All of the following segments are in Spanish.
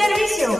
servicio,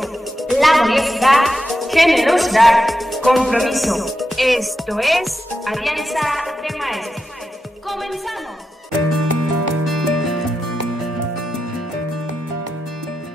laboriosidad, generosidad, compromiso. Esto es Alianza de Maestros. Comenzamos.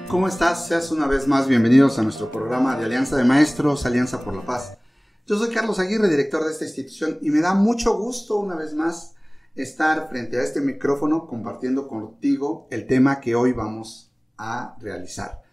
¿Cómo estás? Seas una vez más bienvenidos a nuestro programa de Alianza de Maestros, Alianza por la Paz. Yo soy Carlos Aguirre, director de esta institución, y me da mucho gusto una vez más estar frente a este micrófono compartiendo contigo el tema que hoy vamos a realizar.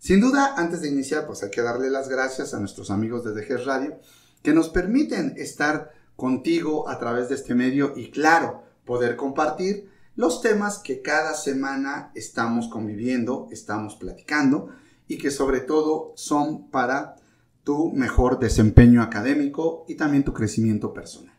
Sin duda, antes de iniciar, pues hay que darle las gracias a nuestros amigos de DG Radio que nos permiten estar contigo a través de este medio y claro, poder compartir los temas que cada semana estamos conviviendo, estamos platicando y que sobre todo son para tu mejor desempeño académico y también tu crecimiento personal.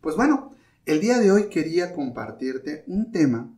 Pues bueno, el día de hoy quería compartirte un tema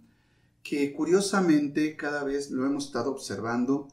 que curiosamente cada vez lo hemos estado observando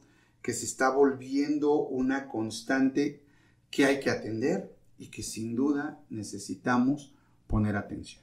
que se está volviendo una constante que hay que atender y que sin duda necesitamos poner atención.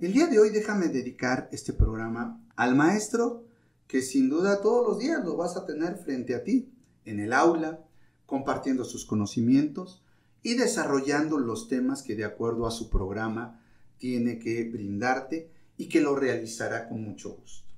El día de hoy déjame dedicar este programa al maestro que sin duda todos los días lo vas a tener frente a ti, en el aula, compartiendo sus conocimientos y desarrollando los temas que de acuerdo a su programa tiene que brindarte y que lo realizará con mucho gusto.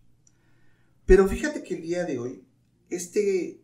Pero fíjate que el día de hoy, este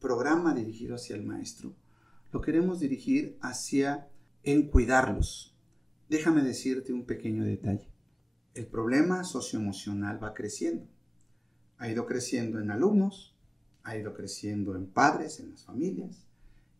programa dirigido hacia el maestro, lo queremos dirigir hacia en cuidarlos. Déjame decirte un pequeño detalle. El problema socioemocional va creciendo. Ha ido creciendo en alumnos, ha ido creciendo en padres, en las familias,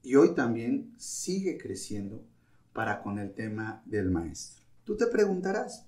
y hoy también sigue creciendo para con el tema del maestro. Tú te preguntarás,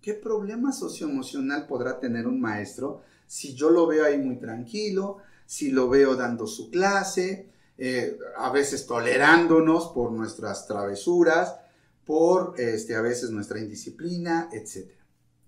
¿qué problema socioemocional podrá tener un maestro si yo lo veo ahí muy tranquilo, si lo veo dando su clase, eh, a veces tolerándonos por nuestras travesuras, por este, a veces nuestra indisciplina, etc.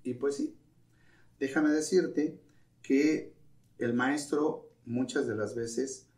Y pues sí, déjame decirte que el maestro muchas de las veces,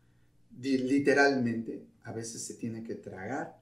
literalmente, a veces se tiene que tragar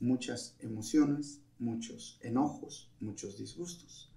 muchas emociones, muchos enojos, muchos disgustos.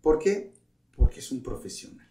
¿Por qué? Porque es un profesional.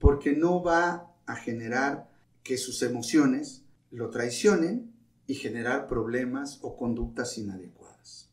Porque no va a generar que sus emociones lo traicionen y generar problemas o conductas inadecuadas.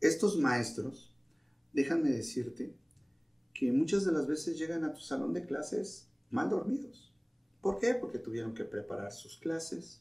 Estos maestros, déjame decirte, que muchas de las veces llegan a tu salón de clases mal dormidos ¿Por qué? Porque tuvieron que preparar sus clases,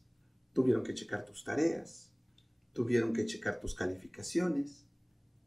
tuvieron que checar tus tareas, tuvieron que checar tus calificaciones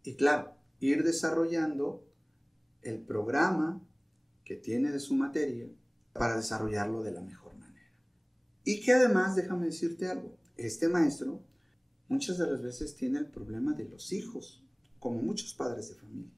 y claro, ir desarrollando el programa que tiene de su materia para desarrollarlo de la mejor. Y que además, déjame decirte algo, este maestro muchas de las veces tiene el problema de los hijos, como muchos padres de familia.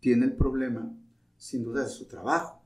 Tiene el problema, sin duda, de su trabajo,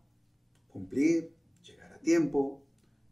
cumplir, tiempo,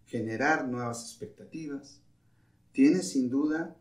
generar nuevas expectativas. Tiene sin duda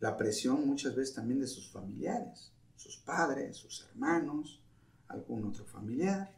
la presión muchas veces también de sus familiares, sus padres, sus hermanos, algún otro familiar.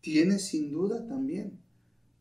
Tiene sin duda también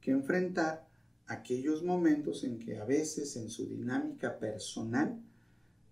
que enfrentar aquellos momentos en que a veces en su dinámica personal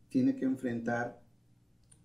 tiene que enfrentar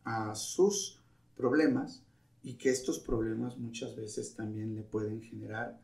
a sus problemas y que estos problemas muchas veces también le pueden generar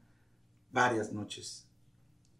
varias noches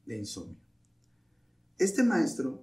de insomnio. Este maestro,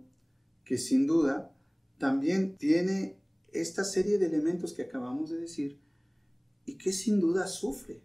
que sin duda también tiene esta serie de elementos que acabamos de decir, y que sin duda sufre,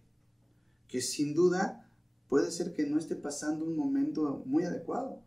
que sin duda puede ser que no esté pasando un momento muy adecuado,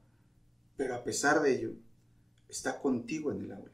pero a pesar de ello, está contigo en el aula,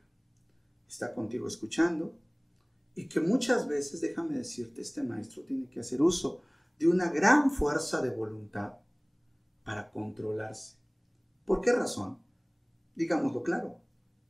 está contigo escuchando, y que muchas veces, déjame decirte, este maestro tiene que hacer uso de una gran fuerza de voluntad para controlarse. ¿Por qué razón? Digámoslo claro,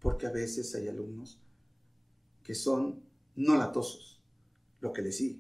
porque a veces hay alumnos que son no latosos, lo que les sigue.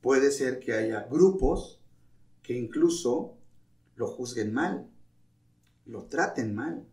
Puede ser que haya grupos que incluso lo juzguen mal, lo traten mal.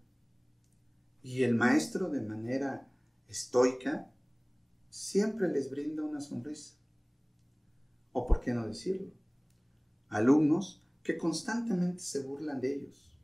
Y el maestro de manera estoica siempre les brinda una sonrisa. ¿O por qué no decirlo? alumnos que constantemente se burlan de ellos.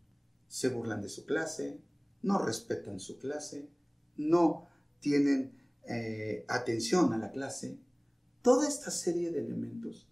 Se burlan de su clase, no respetan su clase, no tienen eh, atención a la clase. Toda esta serie de elementos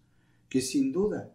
que sin duda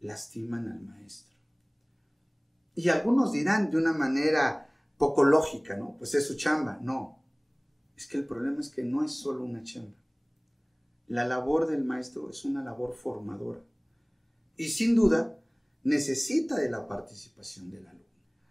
lastiman al maestro. Y algunos dirán de una manera poco lógica, ¿no? Pues es su chamba. No, es que el problema es que no es solo una chamba. La labor del maestro es una labor formadora. Y sin duda necesita de la participación del alumno.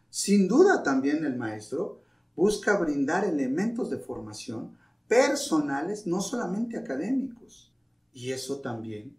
Sin duda también el maestro busca brindar elementos de formación personales, no solamente académicos. Y eso también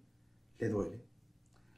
le duele.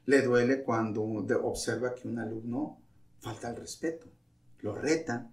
Le duele cuando observa que un alumno falta el respeto, lo reta.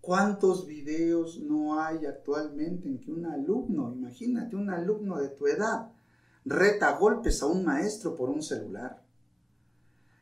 ¿Cuántos videos no hay actualmente en que un alumno, imagínate un alumno de tu edad, reta golpes a un maestro por un celular?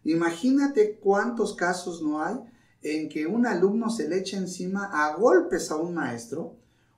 Imagínate cuántos casos no hay en que un alumno se le eche encima a golpes a un maestro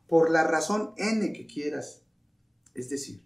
por la razón N que quieras. Es decir,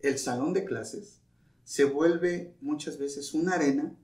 el salón de clases se vuelve muchas veces una arena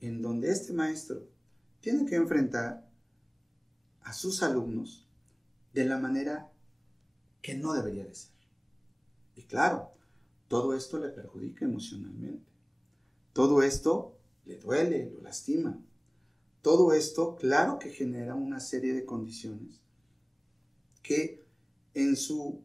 en donde este maestro tiene que enfrentar a sus alumnos de la manera que no debería de ser. Y claro, todo esto le perjudica emocionalmente. Todo esto le duele, lo lastima. Todo esto, claro que genera una serie de condiciones que en su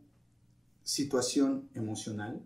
situación emocional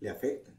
le afectan.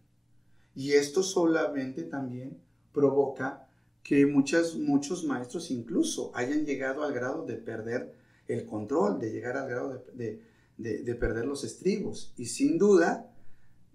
Y esto solamente también provoca que muchas, muchos maestros incluso hayan llegado al grado de perder el control, de llegar al grado de, de perder los estribos y sin duda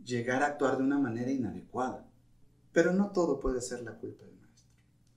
llegar a actuar de una manera inadecuada. Pero no todo puede ser la culpa del maestro.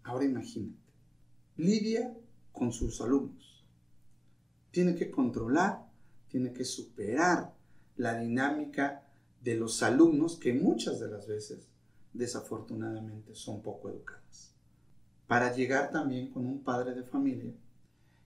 Ahora imagínate, lidia con sus alumnos. Tiene que controlar, tiene que superar la dinámica de los alumnos que muchas de las veces desafortunadamente son poco educadas. Para llegar también con un padre de familia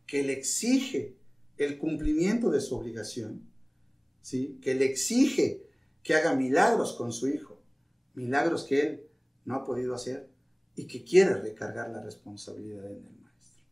que le exige el cumplimiento de su obligación, ¿sí? que le exige que haga milagros con su hijo, milagros que él no ha podido hacer y que quiere recargar la responsabilidad en el maestro.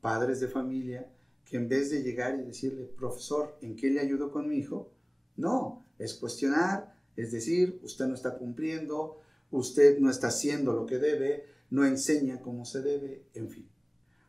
Padres de familia que en vez de llegar y decirle, profesor, ¿en qué le ayudo con mi hijo? No, es cuestionar, es decir, usted no está cumpliendo, usted no está haciendo lo que debe, no enseña como se debe, en fin.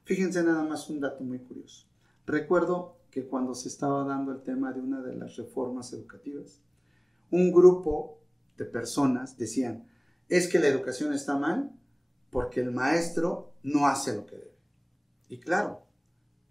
Fíjense nada más un dato muy curioso. Recuerdo que cuando se estaba dando el tema de una de las reformas educativas, un grupo de personas decían, es que la educación está mal porque el maestro no hace lo que debe. Y claro,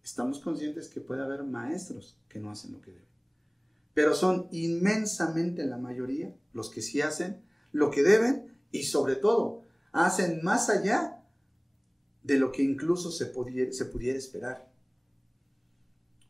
estamos conscientes que puede haber maestros que no hacen lo que deben. Pero son inmensamente la mayoría los que sí hacen lo que deben y sobre todo hacen más allá de lo que incluso se pudiera, se pudiera esperar.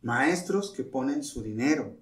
Maestros que ponen su dinero,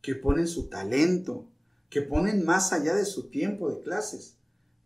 que ponen su talento, que ponen más allá de su tiempo de clases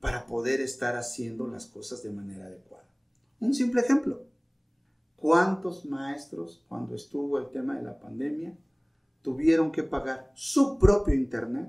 para poder estar haciendo las cosas de manera adecuada. Un simple ejemplo. ¿Cuántos maestros, cuando estuvo el tema de la pandemia, tuvieron que pagar su propio internet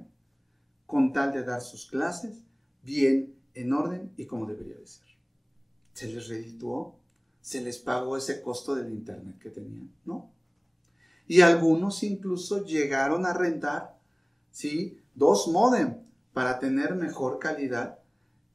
con tal de dar sus clases bien, en orden y como debería de ser? ¿Se les redituó? ¿Se les pagó ese costo del internet que tenían? No. Y algunos incluso llegaron a rentar, ¿sí? Dos modem para tener mejor calidad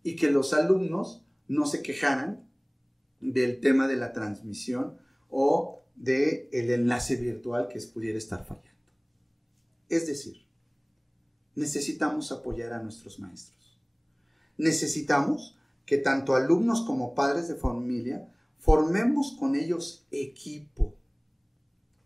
y que los alumnos no se quejaran del tema de la transmisión o del el enlace virtual que pudiera estar fallando. Es decir, necesitamos apoyar a nuestros maestros. Necesitamos que tanto alumnos como padres de familia formemos con ellos equipo.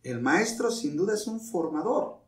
El maestro sin duda es un formador,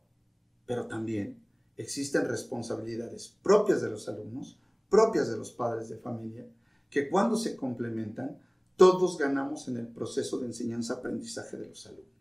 pero también existen responsabilidades propias de los alumnos propias de los padres de familia, que cuando se complementan, todos ganamos en el proceso de enseñanza-aprendizaje de los alumnos.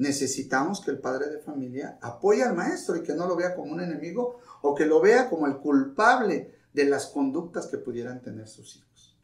Necesitamos que el padre de familia apoye al maestro y que no lo vea como un enemigo o que lo vea como el culpable de las conductas que pudieran tener sus hijos.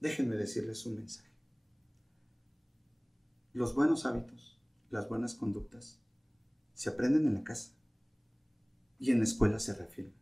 Déjenme decirles un mensaje. Los buenos hábitos, las buenas conductas, se aprenden en la casa y en la escuela se reafirman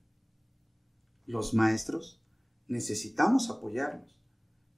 los maestros, necesitamos apoyarlos.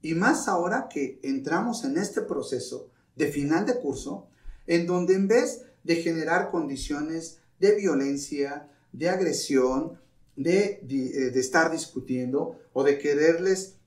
Y más ahora que entramos en este proceso de final de curso, en donde en vez de generar condiciones de violencia, de agresión, de, eh, de, estar discutiendo o de quererles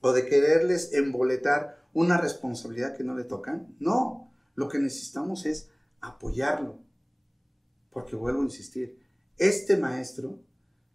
o de quererles emboletar una responsabilidad que no le tocan. No, lo que necesitamos es apoyarlo. Porque vuelvo a insistir, este maestro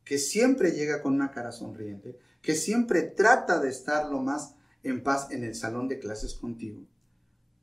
que siempre llega con una cara sonriente, que siempre trata de estar lo más en paz en el salón de clases contigo,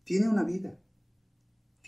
tiene una vida,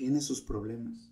tiene sus problemas,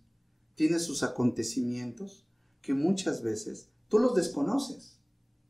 tiene sus acontecimientos que muchas veces tú los desconoces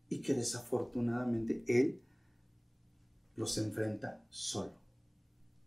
y que desafortunadamente él los enfrenta solo.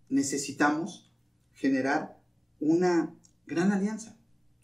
Necesitamos generar una gran alianza,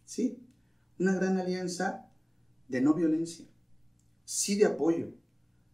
¿sí? Una gran alianza de no violencia, sí de apoyo,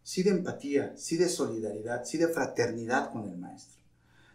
sí de empatía, sí de solidaridad, sí de fraternidad con el maestro.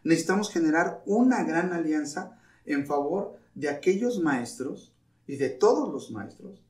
Necesitamos generar una gran alianza en favor de aquellos maestros y de todos los maestros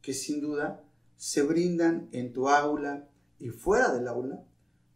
que sin duda se brindan en tu aula y fuera del aula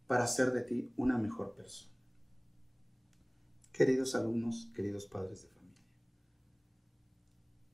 para hacer de ti una mejor persona. Queridos alumnos, queridos padres de familia,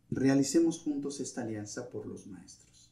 realicemos juntos esta alianza por los maestros.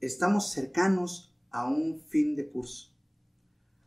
Estamos cercanos a un fin de curso.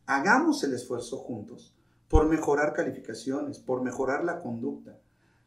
Hagamos el esfuerzo juntos por mejorar calificaciones, por mejorar la conducta.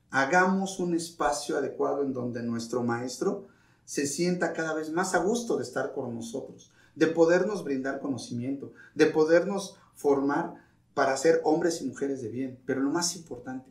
Hagamos un espacio adecuado en donde nuestro maestro se sienta cada vez más a gusto de estar con nosotros, de podernos brindar conocimiento, de podernos formar para ser hombres y mujeres de bien. Pero lo más importante,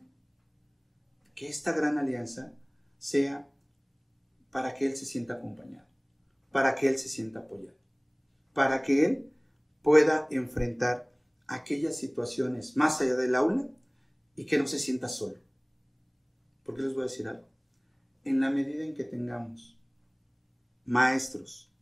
que esta gran alianza sea para que Él se sienta acompañado, para que Él se sienta apoyado, para que Él pueda enfrentar aquellas situaciones más allá del aula y que no se sienta solo. Porque les voy a decir algo. En la medida en que tengamos maestros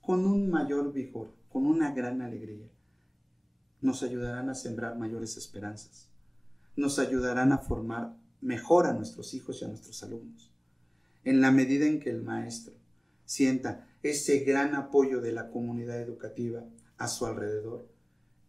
con un mayor vigor, con una gran alegría, nos ayudarán a sembrar mayores esperanzas, nos ayudarán a formar mejor a nuestros hijos y a nuestros alumnos. En la medida en que el maestro sienta ese gran apoyo de la comunidad educativa a su alrededor,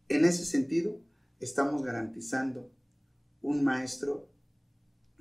en ese sentido estamos garantizando un maestro,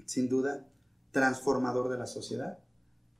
sin duda, transformador de la sociedad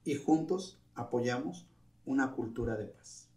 y juntos apoyamos una cultura de paz.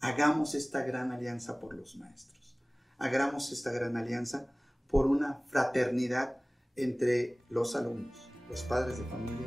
Hagamos esta gran alianza por los maestros. Hagamos esta gran alianza por una fraternidad entre los alumnos, los padres de familia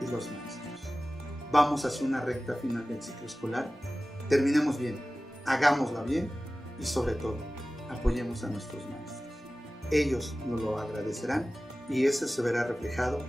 y los maestros. Vamos hacia una recta final del ciclo escolar. Terminemos bien, hagámosla bien y sobre todo apoyemos a nuestros maestros. Ellos nos lo agradecerán y eso se verá reflejado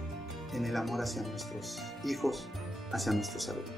en el amor hacia nuestros hijos, hacia nuestros alumnos.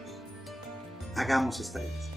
Hagamos esta alianza.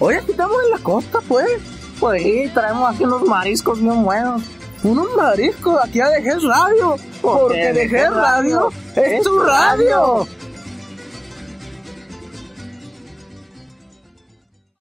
Oye, aquí estamos en la costa, pues. Pues sí, traemos aquí unos mariscos bien buenos. Unos mariscos aquí a Dejes Radio. Porque Dejes Radio es tu radio.